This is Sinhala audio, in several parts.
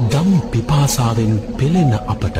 දම් පිපාසාවෙන් පෙළෙන අපට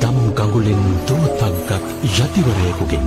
දම් ගඟුලෙන් දුවතක්ගත් යතිවරයකුගෙන්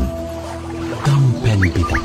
දම් පැන්පිතක්.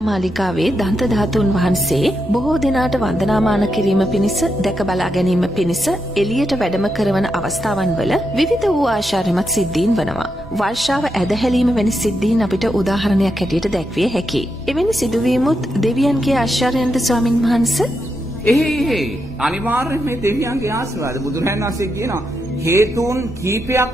මාලිකාවේ දන්තධාතුන් වහන්සේ බොහෝ දෙනාට වන්දනාමාන කිරීම පිණිස දැක බලා ගැනීම පිණිස එලියට වැඩම කරවන අවස්ථාවන් වල විවිධ වූ ආශාර්යමත් සිද්ධීන් වනවා. වර්ෂාව ඇදහැලීම වැනි සිද්ධීන් අපිට උදාහරණයක් හැටියට දැක්විය හැකි. එවැනි සිදුවීමුත් දෙවියන්ගේ ආශ්චර්යන්ත ස්වාමින් වහන්සේ එහේ අනිවාර්යෙන් මේ දෙවියන්ගේ ආශිර්වාද බුදුරජාණන් වහන්සේ කියනවා හේතුන් කීපයක්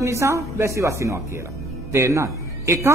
නිසා වැසි වසිනවා කියලා. තේරෙනවද? එකක්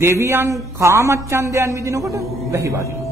දෙවියන් කාමච්ඡන්දයන් විදිනකොට වැහි වදිනවා.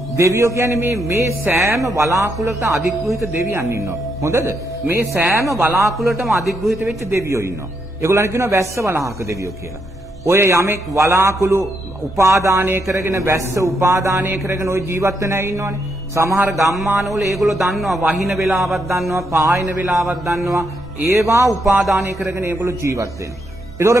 දෙවියෝ කියන්නේ මේ මේ සෑම බලාකුලකට අධිග්‍රහිත දෙවියන් ඉන්නවා. හොඳද? මේ සෑම බලාකුලටම අධිග්‍රහිත වෙච්ච දෙවියෝ ඉන්නවා. ඒගොල්ලන් කියනවා වැස්ස වලාහක දෙවියෝ කියලා. ඔය යමෙක් වලාකුළු උපාදානය කරගෙන වැස්ස උපාදානය කරගෙන ওই ජීවත් වෙන අය ඉන්නවනේ. සමහර ගම්මානවල ඒගොල්ලෝ දන්නවා වහින වෙලාවක් දන්නවා පායන වෙලාවක් දන්නවා ඒවා උපාදානය කරගෙන ඒගොල්ලෝ ජීවත් වෙනවා. ඒතකොට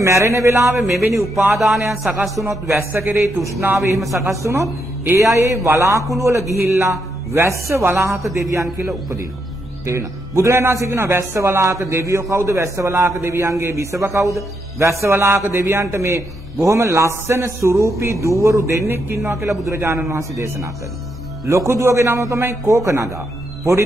මැරෙන වෙලාවේ මෙවැනි උපාදානයන් සකස් වුණොත් වැස්ස කෙරේ තෘෂ්ණාව එහෙම සකස් වුණොත් ඒ අය ඒ වලාකුළු වල ගිහිල්ලා වැස්ස වලාහක දෙවියන් කියලා උපදිනවා. තේරෙනවද? බුදුරජාණන් වහන්සේ කියනවා වැස්ස වලාහක දෙවියෝ කවුද? වැස්ස වලාහක දෙවියන්ගේ බිසව කවුද? වැස්ස වලාහක දෙවියන්ට මේ බොහොම ලස්සන සුරූපී දූවරු දෙන්නෙක් ඉන්නවා කියලා බුදුරජාණන් වහන්සේ දේශනා කරනවා. ලොකු දුවගේ නම තමයි කෝකනදා. පොඩි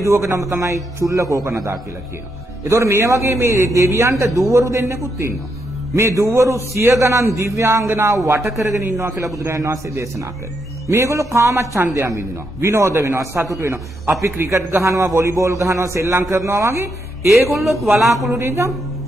දුවගේ නම තමයි චුල්ල කෝකනදා කියලා කියනවා. ඒතකොට මේ වගේ මේ දෙවියන්ට දූවරු දෙන්නෙකුත් ඉන්නවා. මේ දූවරු සිය ගණන් දිව්‍යාංගනාව වට කරගෙන ඉන්නවා කියලා බුදුරජාණන් වහන්සේ දේශනා කරනවා. මේගොල්ලෝ කාමච්ඡන්දයන් විඳිනවා. විනෝද වෙනවා, සතුට වෙනවා. අපි ක්‍රිකට් ගහනවා, වොලිබෝල් ගහනවා, සෙල්ලම් කරනවා වගේ ඒගොල්ලොත් වලාකුළු දෙන්න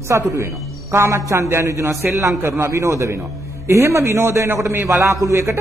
සතුට වෙනවා. කාමච්ඡන්දයන් විඳිනවා, සෙල්ලම් කරනවා, විනෝද වෙනවා. එහෙම විනෝද වෙනකොට මේ වලාකුළු එකට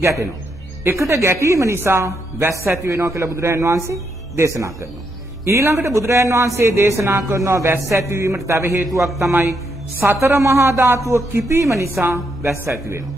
ගැටෙනවා. එකට ගැටීම නිසා වැස්ස ඇති වෙනවා කියලා බුදුරජාණන් වහන්සේ දේශනා කරනවා. ඊළඟට බුදුරජාණන් වහන්සේ දේශනා කරනවා වැස්ස ඇතිවීමට තව හේතුවක් තමයි සතර මහා ධාතුව කිපීම නිසා වැස්ස ඇති වෙනවා.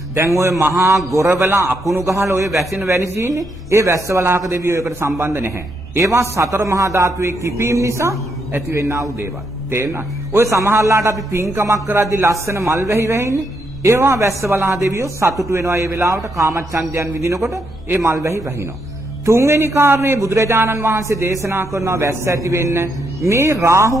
දැන් ඔය මහා ගොරවල අකුණු ගහලා ඔය වැසෙන වැනිසින්නේ ඒ වැස්ස වලාහක දෙවියෝ එකට සම්බන්ධ නැහැ. ඒවා සතර මහා ධාතුවේ කිපීම නිසා ඇති වෙන්නා වූ දේවල්. තේරෙනවද? ඔය සමහරලාට අපි පින්කමක් කරද්දි ලස්සන මල් වැහි වැහින්නේ ඒවා වැස්ස වලාහ දෙවියෝ සතුටු වෙනවා ඒ වෙලාවට කාමච්ඡන්දයන් විඳිනකොට ඒ මල් වැහි වැහිනවා. තුන්වෙනි කාරණේ බුදුරජාණන් වහන්සේ දේශනා කරනවා වැස්ස ඇති වෙන්න මේ රාහු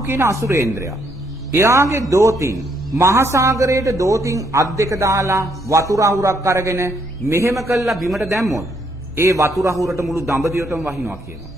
කියන අසුරේන්ද්‍රයා. එයාගේ දෝතින් මහසાગරයට දෝතින් අත් දෙක දාලා වතුර අහුරක් අරගෙන මෙහෙම කළා බිමට දැම්මොත් ඒ වතුර අහුරට මුළු දඹදිවටම වහිනවා කියනවා.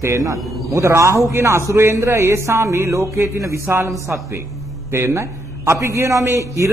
තේරෙනවද? මොකද රාහු කියන අසුරේන්ද්‍ර ඒසා මේ ලෝකයේ තියෙන විශාලම සත්වෙක්. තේරෙනවද? අපි කියනවා මේ ඉර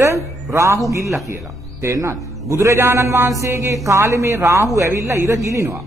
රාහු ගිල්ලා කියලා. තේරෙනවද? බුදුරජාණන් වහන්සේගේ කාලේ මේ රාහු ඇවිල්ලා ඉර ගිලිනවා.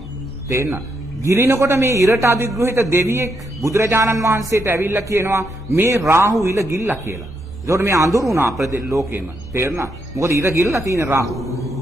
තේරෙනවද? ගිලිනකොට මේ ඉරට අධිග්‍රහිත දෙවියෙක් බුදුරජාණන් වහන්සේට ඇවිල්ලා කියනවා මේ රාහු ඉල ගිල්ලා කියලා. ඒකට මේ අඳුරුණා ප්‍රදෙ ලෝකෙම. තේරුණා? මොකද ඉර ගිල්ලා තියෙන රාහු.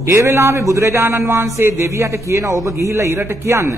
ඒ වෙලාවේ බුදුරජාණන් වහන්සේ දෙවියට කියන ඔබ ගිහිල්ලා ඉරට කියන්න.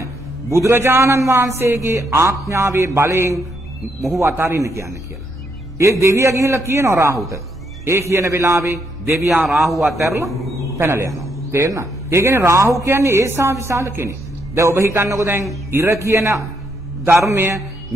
බුදුරජාණන් වහන්සේගේ ආඥාවේ බලයෙන් මොහු අතාරින්න කියන්න කියලා. ඒ දෙවියා ගිහිල්ලා කියනවා රාහුට. ඒ කියන වෙලාවේ දෙවියා රාහුව අතහැරලා පැනලා යනවා. තේරුණා? ඒ කියන්නේ රාහු කියන්නේ ඒසා විශාල කෙනෙක්. දැන් ඔබ හිතන්නකෝ දැන් ඉර කියන ධර්මය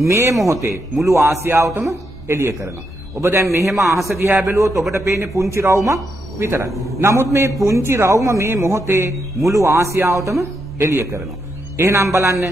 මේ මොහොතේ මුළු ආසියාවටම එළිය කරනවා. ඔබ දැන් මෙහෙම අහස දිහා බැලුවොත් ඔබට පේන්නේ පුංචි රවුමක් විතරයි. නමුත් මේ පුංචි රවුම මේ මොහොතේ මුළු ආසියාවටම එළිය කරනවා. එහෙනම් බලන්න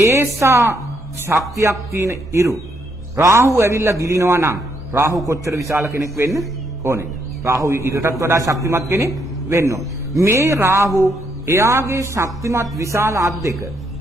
ඒසා ශක්තියක් තියෙන ඉරු රාහු ඇවිල්ලා ගිලිනවා නම් රාහු කොච්චර විශාල කෙනෙක් වෙන්න ඕනේ. රාහු ඉරටත් වඩා ශක්තිමත් කෙනෙක් වෙන්න මේ රාහු එයාගේ ශක්තිමත් විශාල අත් දෙක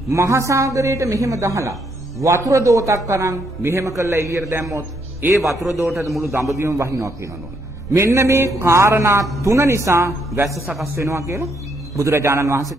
මහසાગරයට මෙහෙම දහලා වතුර දෝතක් අරන් මෙහෙම කළා එළියට දැම්මොත් ඒ වතුර දෝටට මුළු දඹදිවම වහිනවා කියනවා නෝන. මෙන්න මේ කාරණා තුන නිසා වැස්ස සකස් වෙනවා කියලා බුදුරජාණන් වහන්සේ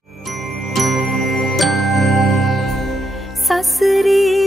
සසරේ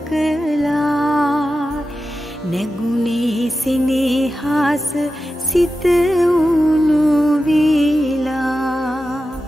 දැකලා නැගුණේ සිනේහස සිත උණු වේලා.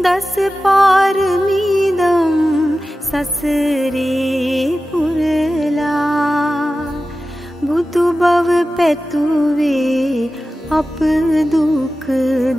දස පාරමීදම් සසරේ පුරලා. බුදු බව පැතුවේ අප දුක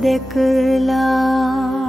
දැකලා.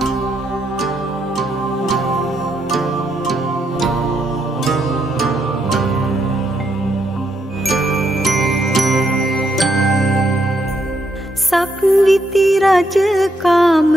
රජකාම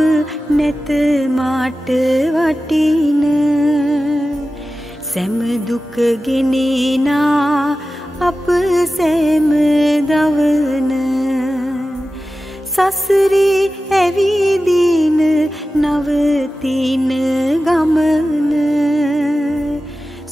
නැ නැත මාට වටින. සැම දුක ගෙනෙනා අප සෑම දවන. සසරේ ඇවිදින නවතින ගමන.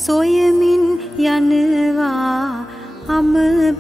සොයමින් යනවා අම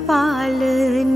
පාල නිවන